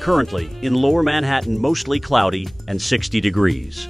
Currently, in lower Manhattan, mostly cloudy and 60 degrees.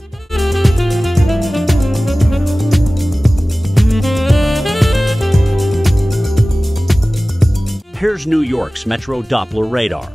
Here's New York's Metro Doppler radar.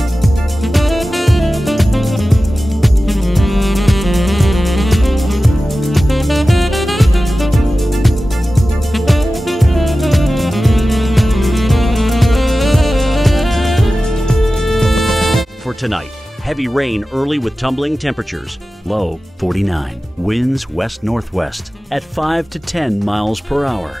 For tonight, heavy rain early with tumbling temperatures. Low 49. Winds west northwest at 5 to 10 miles per hour.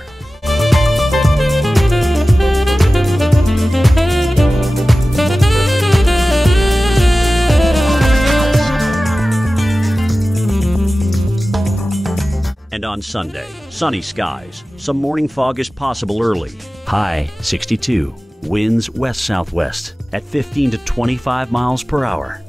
And on Sunday, sunny skies. Some morning fog is possible early. High 62. Winds west southwest at 15 to 25 miles per hour.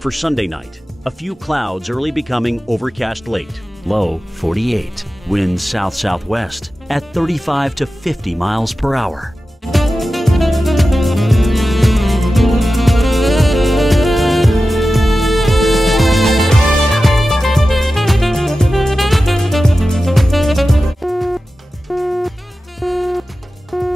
For Sunday night, a few clouds early becoming overcast late. Low 48. Winds south southwest at 35 to 50 miles per hour.